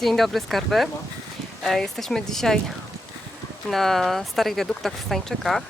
Dzień dobry skarby. E, Jesteśmy dzisiaj na starych wiaduktach w Stańczykach.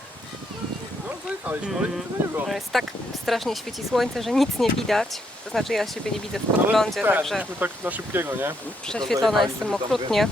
No. E, Jest tak strasznie świeci słońce, że nic nie widać. To znaczy ja siebie nie widzę w podglądzie, Ale także tak na szybkiego, nie? prześwietlona jestem okrutnie.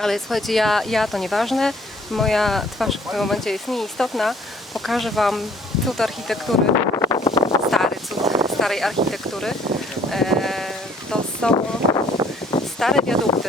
Ale słuchajcie, ja, ja to nieważne. Moja twarz w tym momencie jest nieistotna. Pokażę Wam cud architektury, stary cud starej architektury. E, to są stare wiadukty.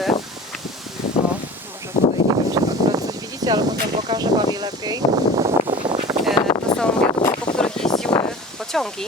O, może tutaj nie wiem, czy akurat coś widzicie, ale potem pokażę Wam je lepiej. E, to są wiadukty, po których jeździły pociągi.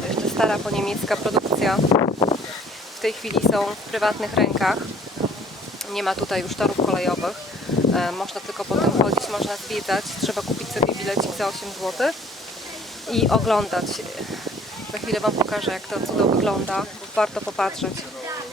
To jeszcze stara poniemiecka produkcja. W tej chwili są w prywatnych rękach. Nie ma tutaj już torów kolejowych. E, można tylko po tym chodzić, można zwiedzać. Trzeba kupić sobie bilecik za 8 zł i oglądać. Za chwilę Wam pokażę, jak to cudo wygląda. Warto popatrzeć.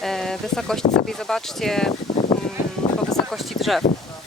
E, wysokość sobie zobaczcie mm, po wysokości drzew,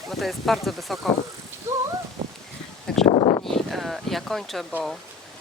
bo to jest bardzo wysoko. Także kochani, e, ja kończę, bo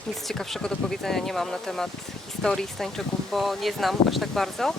nic ciekawszego do powiedzenia nie mam na temat historii Stańczyków, bo nie znam aż tak bardzo,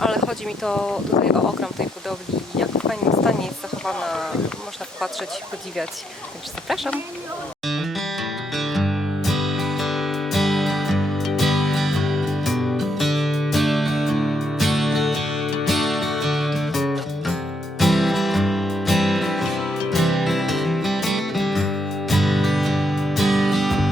ale chodzi mi to tutaj o ogrom tej budowli, jak w fajnym stanie jest zachowana, można popatrzeć, podziwiać. Także zapraszam.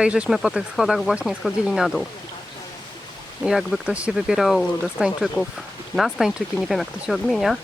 Tutaj żeśmy po tych schodach właśnie schodzili na dół. Jakby ktoś się wybierał do Stańczyków, na Stańczyki, nie wiem jak to się odmienia,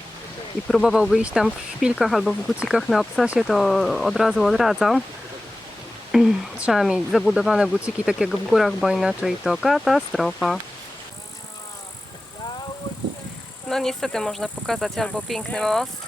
i próbowałby iść tam w szpilkach albo w bucikach na obcasie, to od razu odradzam. Trzeba mieć zabudowane buciki tak jak w górach, bo inaczej to katastrofa. No niestety można pokazać albo piękny most,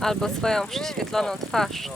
albo swoją prześwietloną twarz.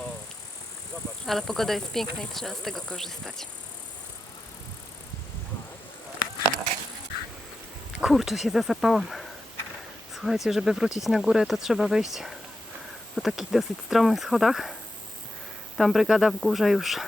Ale pogoda jest piękna i trzeba z tego korzystać. Kurczę, się zasapałam. Słuchajcie, żeby wrócić na górę, to trzeba wejść po takich dosyć stromych schodach. Tam brygada w górze już,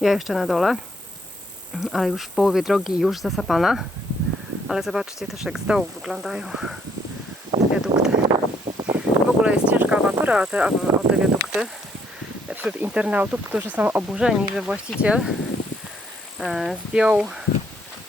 ja jeszcze na dole, ale już w połowie drogi już zasapana. Ale zobaczcie też jak z dołu wyglądają te wiadukty. W ogóle jest ciężka awantura o te, o te wiadukty wśród internautów, którzy są oburzeni, że właściciel e, zdjął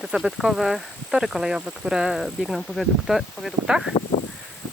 te zabytkowe tory kolejowe, które biegną po, wiadukta, po wiaduktach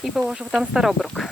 i położył tam starobruk.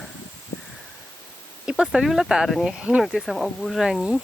I postawił latarnię. I ludzie są oburzeni,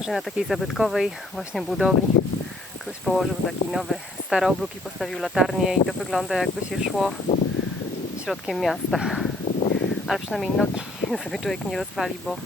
że na takiej zabytkowej właśnie budowli ktoś położył taki nowy starobruk i postawił latarnię i to wygląda jakby się szło środkiem miasta. Ale przynajmniej nogi sobie człowiek nie rozwali, bo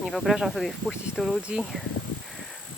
nie wyobrażam sobie wpuścić tu ludzi,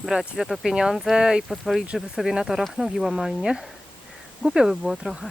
brać za to pieniądze i pozwolić, żeby sobie na torach nogi łamali, nie? Głupio by było trochę.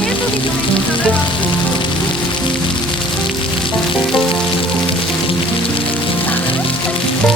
Nie, to Szkoda,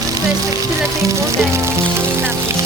że to jest tak tyle tej wody, a nie napis.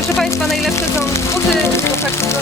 Proszę Państwa, najlepsze są buty, tak na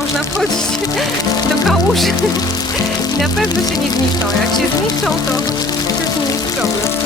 można wchodzić do kałuży i na pewno się nie zniszczą. Jak się zniszczą, to też nie jest problem.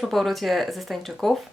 Już po powrocie ze Stańczyków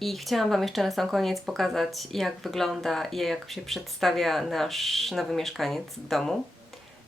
i chciałam Wam jeszcze na sam koniec pokazać, jak wygląda i jak się przedstawia nasz nowy mieszkaniec w domu,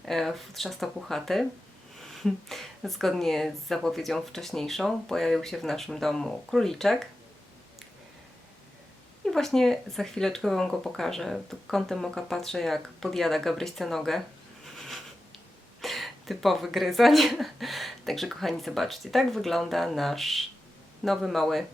e, futrzastoku chaty. Zgodnie z zapowiedzią wcześniejszą pojawił się w naszym domu króliczek. I właśnie za chwileczkę Wam go pokażę. Kątem oka patrzę, jak podjada Gabryśce nogę. Typowy gryzoń. Także kochani, zobaczcie, tak wygląda nasz nowy, mały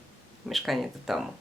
mieszkaniec w domu.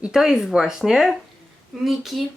I to jest właśnie Niki.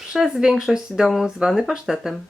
przez większość domu zwany pasztetem.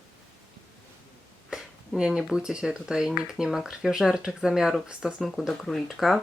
Nie, nie bójcie się, tutaj nikt nie ma krwiożerczych zamiarów w stosunku do króliczka.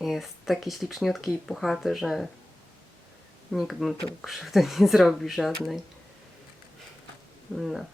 Jest taki śliczniutki i puchaty, że nikt mu tu krzywdy nie zrobi żadnej. No.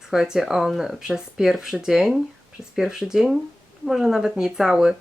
Słuchajcie, on przez pierwszy dzień, przez pierwszy dzień, może nawet nie cały,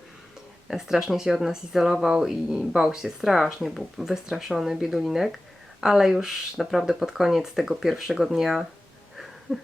strasznie się od nas izolował i bał się strasznie, był wystraszony biedulinek, ale już naprawdę pod koniec tego pierwszego dnia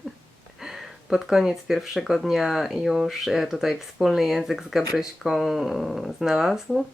pod koniec pierwszego dnia już e, tutaj wspólny język z Gabryśką e, znalazł.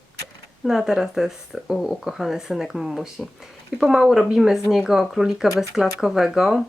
No a teraz to jest ukochany synek mamusi. I pomału robimy z niego królika bezklatkowego,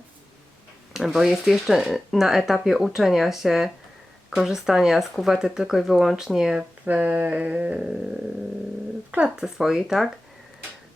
bo jest jeszcze na etapie uczenia się korzystania z kuwety tylko i wyłącznie w, w klatce swojej, tak?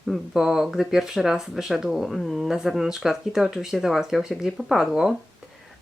Bo gdy pierwszy raz wyszedł mm, na zewnątrz klatki, to oczywiście załatwiał się gdzie popadło.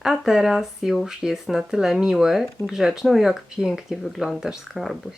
A teraz już jest na tyle miły i grzeczny, jak pięknie wyglądasz, skarbuś.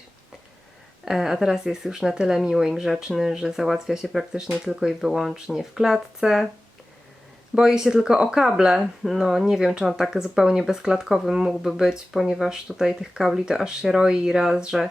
E, A teraz jest już na tyle miły i grzeczny, że załatwia się praktycznie tylko i wyłącznie w klatce. Boi się tylko o kable. No nie wiem, czy on tak zupełnie bezklatkowym mógłby być, ponieważ tutaj tych kabli to aż się roi raz, że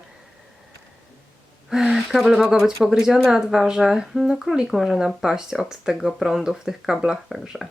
kable mogą być pogryzione, a dwa, że no królik może nam paść od tego prądu w tych kablach, także...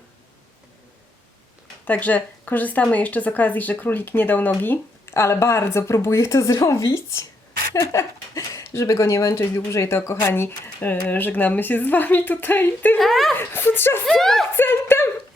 Także korzystamy jeszcze z okazji, że królik nie dał nogi, ale bardzo próbuję to zrobić. Żeby go nie męczyć dłużej, to kochani, e, żegnamy się z Wami tutaj tym futrzastym akcentem.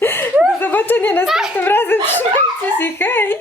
Do zobaczenia następnym razem. Trzymajcie się, hej!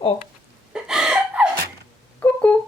O! Kuku!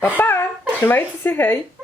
Pa, pa! Trzymajcie się, hej!